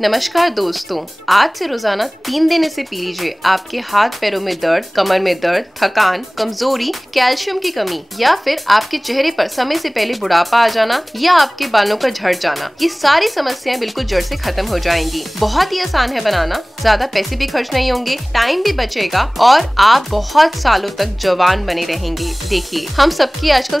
नमस्कार दोस्तों, आज से रोज़ाना तीन दिन इसे पी लीजिए। आपके हाथ पैरों में दर्द, कमर में दर्द, थकान, कमज़ोरी, कैल्शियम की कमी, या फिर आपके चेहरे पर समय से पहले बुढ़ापा आ जाना, या आपके बालों का झड़ जाना, ये सारी समस्याएँ बिल्कुल जड़ से खत्म हो जाएँगी। बहुत ही आसान है बनाना, ज़्यादा पैसे भी खर्च नहीं होंगे, टाइम भी बचेगा, और आप बहुत सालों तक जवान बने रहेंगे। देखिए, हम सबकी आजकल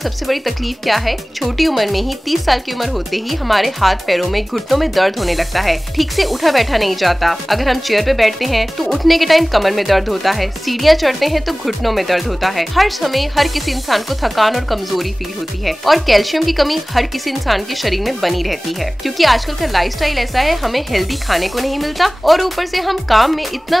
सबसे बड़ी तकलीफ़ क्या है? छोटी उम्र में ही, तीस साल की उम्र होते ही हमारे हाथ पैरों में घुटनों में दर्द होने लगता है। ठीक से उठा बैठा नहीं जाता। अगर हम चेयर पे बैठते हैं तो उठने के टाइम कमर में दर्द होता है। सीढ़ियाँ चढ़ते हैं तो घुटनों में दर्द होता है। हर समय हर किसी इंसान को थकान और कमज़ोरी फील होती है और कैल्शियम की कमी हर किसी इंसान के शरीर में बनी रहती है। क्योंकि आजकल का लाइफ ऐसा है, हमें हेल्दी खाने को नहीं मिलता और ऊपर से हम काम में इतना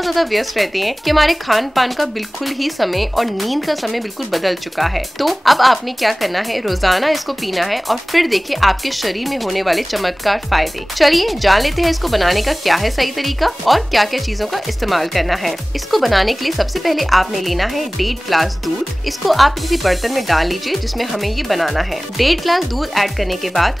ज़्यादा व्यस्त रहते हैं कि हमारे खान पान का बिल्कुल ही समय और नींद का समय बिल्कुल बदल चुका है। तो अब आपने क्या करना है? रोज़ाना इसको पीना है और फिर देखिए आपके शरीर में होने वाले चमत्कार फ़ायदे। चलिए जान लेते हैं इसको बनाने का क्या है सही तरीका और क्या क्या चीज़ों का इस्तेमाल करना है? इसको बनाने के लिए सबसे पहले आपने लेना है डेढ़ ग्लास दूध। इसको आप किसी बर्तन में डाल लीजिए जिसमें हमें ये बनाना है। डेढ़ ग्लास दूध ऐड करने के बाद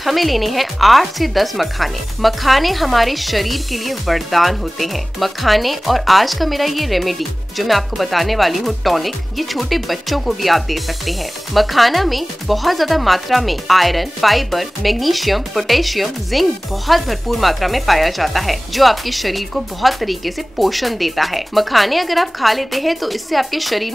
हमें लेने हैं आठ से दस मखाने। मखाने हमारे शरीर के लिए वरदान होते हैं। मखाने और आज का मेरा ये रेमेडी। जो मैं आपको बताने वाली हूँ टॉनिक ये छोटे बच्चों को भी आप दे सकते हैं। मखाना में बहुत ज़्यादा मात्रा में iron fibre magnesium potassium zinc बहुत भरपूर मात्रा में पाया जाता है, जो आपके शरीर को बहुत तरीके से पोषण देता है। मखाने अगर आप खा लेते हैं तो इससे आपके शरीर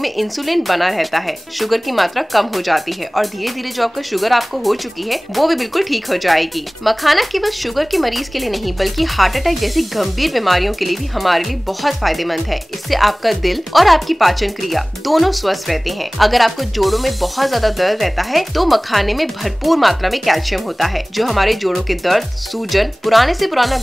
में इंसुलिन बना रहता है। शुगर की मात्रा कम हो जाती है और धीरे धीरे जो आपका शुगर आपको हो चुकी है, वो भी बिल्कुल ठीक हो जाएगी। मखाना केवल शुगर के मरीज़ के लिए नहीं, बल्कि हार्ट अटैक जैसी गंभीर बीमारियों के लिए भी हमारे लिए बहुत फ़ायदेमंद है। इससे आपका दिल और आपकी पाचन क्रिया दोनों स्वस्थ रहते हैं। अगर आपको जोड़ों में बहुत ज़्यादा दर्द रहता है तो मखाने में भरपूर मात्रा में कैल्शियम होता है, जो हमारे जोड़ों के दर्द, सूजन, पुराने से पुराना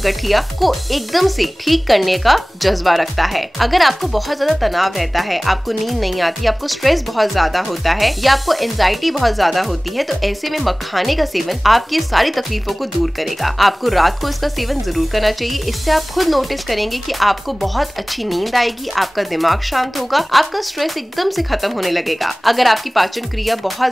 गठिया को एकदम से ठीक करने का जज्बा रखता है। अगर आपको बहुत ज़्यादा तनाव रहता है, आपको नींद नहीं आती, आपको स्ट्रेस बहुत ज़्यादा होता है या आपको एंजाइटी बहुत ज़्यादा होती है तो ऐसे में मखाने का सेवन आपकी सारी तकलीफों को दूर करेगा। आपको रात को इसका सेवन ज़रूर करना चाहिए। इससे आप खुद नोटिस करेंगे कि आपको बहुत अच्छी नींद आएगी, आपका दिमाग शांत होगा, आपका स्ट्रेस एकदम से खत्म होने लगेगा। अगर आपकी पाचन क्रिया बहुत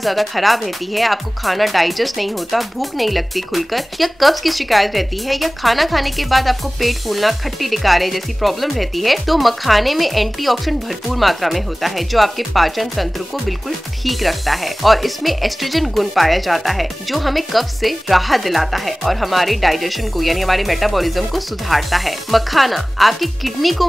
ज़्यादा खराब रहती है, आपको खाना डाइजेस्ट नहीं होता, भूख नहीं लगती खुलकर, या कब्ज की शिकायत रहती है, या खाना खाने के बाद आपको पेट फूलना, खट्टी डिकारे जैसी प्रॉब्लम रहती है तो मखाने में एंटीऑक्सीडेंट भरपूर मात्रा में होता है, जो आपके पाचन तंत्र को बिल्कुल ठीक रखता है। और इसमें एस्ट्रोजन गुण पाया जाता है, जो हमें कब्ज से राहत दिलाता है और हमारे डाइजेशन को, यानी हमारे मेटाबॉलिज्म को सुधारता है। मखाना आपकी किडनी को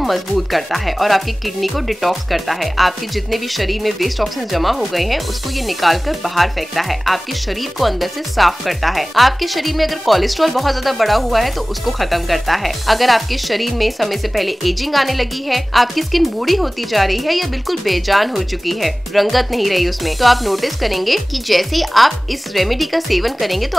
मज़बूत करता है और आपकी किडनी को डिटॉक्स करता है। आपके जितने भी शरीर में वेस्ट ऑक्सीजन जमा हो गए हैं, उसको ये निकाल कर बाहर फेंकता है। आपके शरीर को अंदर से साफ़ करता है। आपके शरीर में अगर कोलेस्ट्रॉल बहुत ज़्यादा बड़ा हुआ है तो उसको खत्म करता है। अगर आपके शरीर में समय से पहले एजिंग आने लगी है, आपकी स्किन बूढ़ी होती जा रही है या बिल्कुल बेजान हो चुकी है, रंगत नहीं रही उसमें तो आप नोटिस करेंगे कि जैसे ही आप इस रेमेडी का सेवन करेंगे तो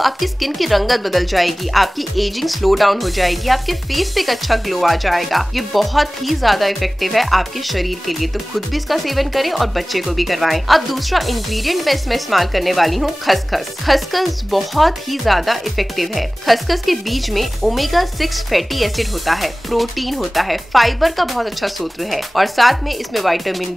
आपकी स्किन की रंगत बदल जाएगी, आपकी एजिंग स्लो डाउन हो जाएगी, आपके फेस पे एक अच्छा ग्लो आ जाएगा। ये बहुत ही ज़्यादा इफ़ेक्टिव है आपके शरीर के लिए तो खुद भी इसका सेवन करें और बच्चे को भी करवाएँ। अब दूसरा इंग्रेडिएंट मैं इसमें इस्तेमाल करने वाली हूँ, खसखस। खसखस बहुत ही ज़्यादा इफ़ेक्टिव है। खसखस के बीज में ओमेगा सिक्स फैटी एसिड होता है प्रोटीन होता है फाइबर का बहुत अच्छा सूत्र है और साथ में इसमें वाइटामिन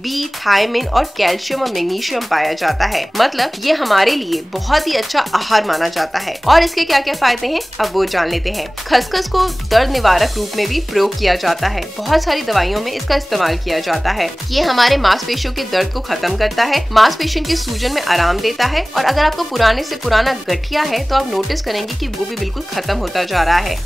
बी थायमिन और कैल्शियम और मैग्नीशियम पाया जाता है। मतलब ये हमारे लिए बहुत ही अच्छा आहार माना जाता है। और इसके क्या क्या फ़ायदे हैं? अब वो जान लेते हैं। खसखस को दर्द निवारक रूप में भी प्रयोग किया जाता है। बहुत सारी दवाइयों में इसका इस्तेमाल किया जाता है। ये हमारे मांसपेशियों के दर्द को खत्म करता है। मांसपेशियों के सूजन में आराम देता है। और अगर आपको पुराने से पुराना गठिया है तो आप नोटिस करेंगे कि वो भी बिल्कुल खत्म होता जा रहा है।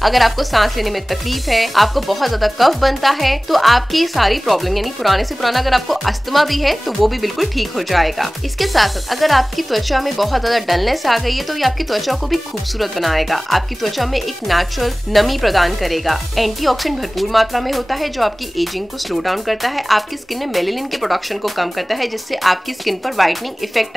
अगर आपको सांस लेने में तकलीफ़ है, आपको बहुत ज़्यादा कफ बनता है तो आपकी सारी प्रॉब्लम यानी पुराने से पुराना अगर आपको अस्थमा भी है तो वो भी बिल्कुल ठीक हो जाएगा। इसके साथ साथ, अगर आपकी त्वचा में बहुत ज़्यादा डलनेस आ गई है तो ये आपकी त्वचा को भी खूबसूरत बनाएगा। आपकी त्वचा में एक नेचुरल नमी प्रदान करेगा। एंटीऑक्सीडेंट भरपूर मात्रा में होता है, जो आपकी एजिंग को स्लो डाउन करता है आपकी स्किन में मेलेनिन के प्रोडक्शन को कम करता है, जिससे आपकी स्किन पर व्हाइटनिंग इफ़ेक्ट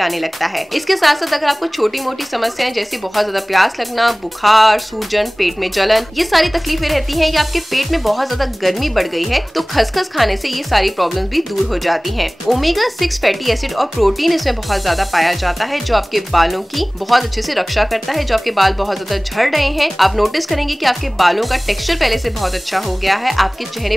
आने लगता है। इसके साथ साथ अगर आपको छोटी मोटी समस्याएँ, जैसे बहुत ज़्यादा प्यास लगना, बुखार, सूजन, पेट में जलन, ये सारी तकलीफें रहती है, या आपके पेट में बहुत ज़्यादा गर्मी बढ़ गई है तो खसखस खाने से ये सारी प्रॉब्लम भी दूर हो जाती है। ओमेगा सिक्स फैटी एसिड और प्रोटीन इसमें बहुत ज़्यादा पाया जाता है, जो आपके बालों की बहुत अच्छे से रक्षा करता है, जो आपके बाल बहुत ज़्यादा झड़ रहे हैं। आप नोटिस करेंगे कि आपके बालों का टेक्सचर पहले से बहुत अच्छा हो गया है, आपके चेहरे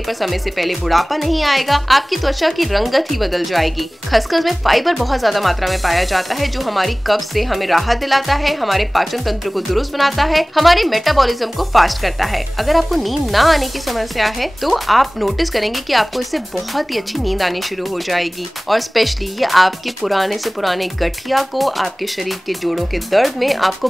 पर समय से पहले बुढ़ापा नहीं आएगा आपकी त्वचा की रंगत ही बदल जाएगी। खसखस में फाइबर बहुत ज़्यादा मात्रा में पाया जाता है, जो हमारी कब्ज से हमें राहत दिलाता है, हमारे पाचन तंत्र को दुरुस्त बनाता है, हमारे मेटाबॉलिज्म को फास्ट करता है। अगर आपको नींद ना आने की समस्या है तो आप नोटिस करेंगे कि आपको इससे बहुत ही अच्छी नींद आनी शुरू हो जाएगी। और स्पेशली ये आपके पुराने से पुराने गठिया को, आपके शरीर के जोड़ों के दर्द में आपको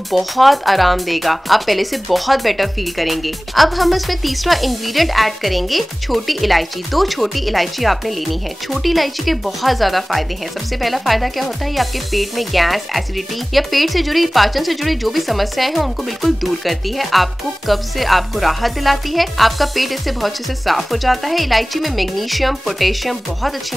बहुत आराम देगा। आप पहले से बहुत बेटर फील करेंगे। अब हम इसमें तीसरा इंग्रेडिएंट ऐड करेंगे, छोटी इलायची। दो छोटी इलायची आपने लेनी है। छोटी इलायची के बहुत ज़्यादा फ़ायदे हैं। सबसे पहला फ़ायदा क्या होता है? ये आपके पेट में गैस, एसिडिटी या पेट से जुड़ी, पाचन से जुड़ी जो भी समस्याएँ हैं, उनको बिल्कुल दूर करती है। आपको कब्ज से आपको राहत दिलाती है। आपका पेट इससे बहुत अच्छे से साफ़ हो जाता है। इलायची में मैग्नीशियम, पोटेशियम बहुत अच्छी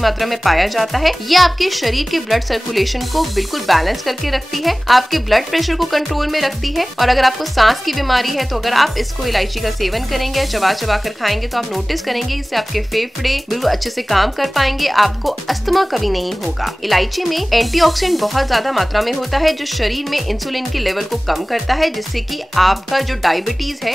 मात्रा में पाया जाता है। ये आपके शरीर के ब्लड सर्कुलेशन को बिल्कुल बैलेंस करके रखती है। आपके ब्लड प्रेशर को कंट्रोल में रखती है। और अगर आपको सांस की बीमारी है तो अगर आप इसको इलायची का सेवन करेंगे चबा चबा कर खाएँगे तो आप नोटिस करेंगे इससे आपके फेफड़े बिल्कुल अच्छे से काम कर पाएँगे, आपको अस्थमा कभी नहीं होगा। इलायची में एंटीऑक्सीडेंट बहुत ज़्यादा मात्रा में होता है, जो शरीर में इंसुलिन के लेवल को कम करता है, जिससे कि आपका जो डायबिटीज़ है,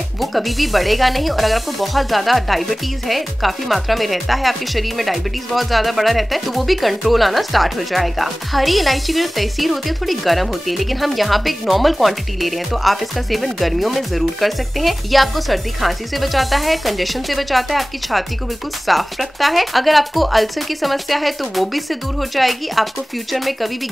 वो कभी भी बढ़ेगा नहीं और अगर आपको बहुत ज़्यादा डायबिटीज़ है, काफ़ी मात्रा में रहता है, आपके शरीर में डायबिटीज़ बहुत ज़्यादा बड़ा रहता है तो वो भी कंट्रोल आना स्टार्ट हो जाएगा। हरी इलायची की जो तहसीर होती है, थोड़ी गर्म होती है, लेकिन हम यहाँ पे एक नॉर्मल क्वांटिटी ले रहे हैं तो आप इसका सेवन गर्मियों में ज़रूर कर सकते हैं। ये आपको सर्दी खांसी से बचाता है कंजेशन से बचाता है, आपकी छाती को बिल्कुल साफ़ रखता है। अगर आपको अल्सर की समस्या है तो वो भी इससे दूर हो जाएगी। आपको फ्यूचर में कभी भी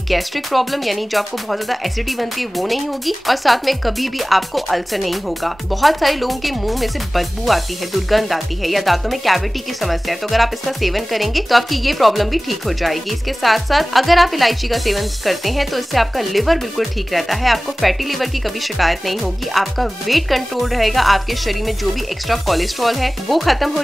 गैस्ट्रिक प्रॉब्लम, यानी जो आपको बहुत ज़्यादा एसिडिटी बनती है, वो नहीं होगी, और साथ में कभी भी आपको अल्सर नहीं होगा। बहुत सारे लोगों के मुँह में से बदबू आती है, दुर्गंध आती है, या दांतों में कैविटी की समस्या है। तो अगर आप इसका सेवन करेंगे तो आपकी ये प्रॉब्लम भी ठीक हो जाएगी। इसके साथ साथ अगर आप इलायची का सेवन करते हैं तो इससे आपका लिवर बिल्कुल ठीक रहता है। आपको फैटी लिवर की कभी शिकायत नहीं होगी। आपका वेट कंट्रोल रहेगा। आपके शरीर में जो भी एक्स्ट्रा कोलेस्ट्रॉल है, वो खत्म हो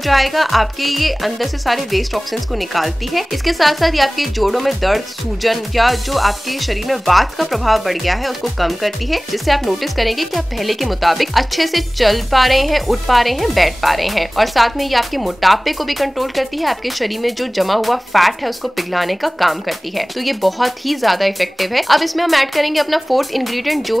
जाएगा। आपके ये अंदर से सारे वेस्ट ऑक्सीजन को निकालती है। इसके साथ साथ ये आपके जोड़ों में दर्द, सूजन या जो आपके शरीर में वात का प्रभाव बढ़ गया है, उसको कम करती है, जिससे आप नोटिस करेंगे कि आप पहले के मुताबिक अच्छे से चल पा रहे हैं, उठ पा रहे हैं, बैठ पा रहे हैं। और साथ में ये आपके मोटापे को भी कंट्रोल करती है, आपके शरीर में जो जमा हुआ फैट है, उसको पिघलाने का काम करती है। तो ये बहुत ही ज़्यादा इफ़ेक्टिव है। अब इसमें हम ऐड करेंगे अपना फोर्थ इंग्रेडिएंट जो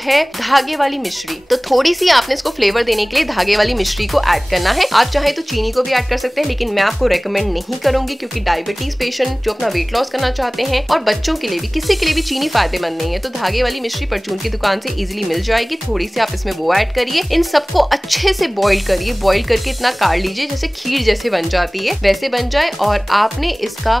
है, धागे वाली मिश्री। तो थोड़ी सी आपने इसको फ्लेवर देने के लिए धागे वाली मिश्री को ऐड करना है। आप चाहे तो चीनी को भी ऐड कर सकते हैं, लेकिन मैं आपको रेकमेंड नहीं करूँगी क्योंकि डायबिटीज़ पेशेंट जो अपना वेट लॉस करना चाहते हैं और बच्चों के लिए भी, किसी के लिए भी चीनी फ़ायदेमंद नहीं है। तो धागे वाली मिश्री परचून की दुकान से इजिली मिल जाएगी। थोड़ी सी आप इसमें वो ऐड करिए। इन सबको अच्छे से बॉइल करिए। बॉइल करके इतना काट लीजिए जैसे खीर जैसे बन जाती है। वैसे बन जाए और आपने इसका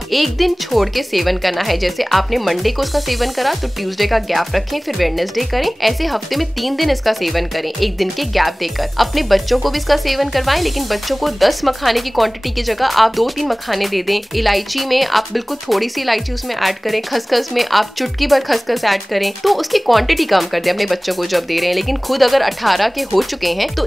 एक दिन छोड़ के सेवन करना है। जैसे आपने मंडे को इसका सेवन करा तो ट्यूसडे का गैप रखें, फिर वेडनेसडे करें। ऐसे हफ़्ते में तीन दिन इसका सेवन करें। एक दिन के गैप देकर। अपने बच्चों को भी इसका सेवन करवाएँ, लेकिन बच्चों को दस मखाने की क्वांटिटी की जगह आप दो तीन मखाने दे दें। इलायची में आप बिल्कुल थोड़ी सी इलायची उसमें ऐड करें। खसखस में आप चुटकी भर खसखस ऐड करें। तो उसकी क्वांटिटी कम कर दें अपने बच्चों को जब दे रहे हैं। लेकिन खुद अगर अठारह के हो चुके हैं तो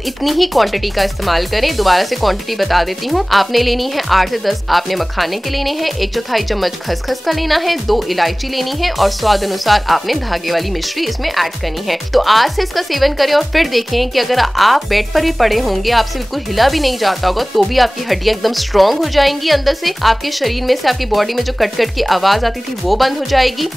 इतनी ही क्वांटिटी का इस्तेमाल करें। दोबारा से क्वांटिटी बता देती हूँ। आपने लेनी है आठ से दस। आपने मखाने के लेने हैं। एक चौथाई चम्मच खसखस का लेना है। दो इलायची लेनी है और स्वाद अनुसार आपने धागे वाली मिश्री इसमें ऐड करनी है। तो आज से इसका सेवन करें और फिर देखें कि अगर आप बेड पर भी पड़े होंगे, आपसे बिल्कुल हिला भी नहीं जाता होगा तो भी आपकी हड्डियाँ एकदम स्ट्रॉन्ग हो जाएँगी, अंदर से आपके शरीर में से आपकी बॉडी में जो कटकट कट की आवाज़ आती थी, वो बंद हो जाएगी।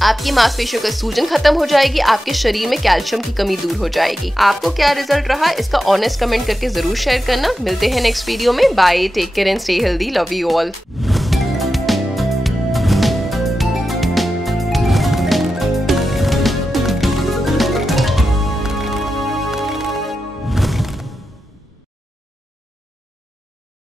आपकी मांसपेशियों का सूजन खत्म हो जाएगी, आपके शरीर में कैल्शियम की कमी दूर हो जाएगी। आपको क्या रिज़ल्ट रहा? इसका ऑनेस्ट कमेंट करके ज़रूर शेयर करना। मिलते हैं नेक्स्ट वीडियो में। Bye take care and stay healthy love you all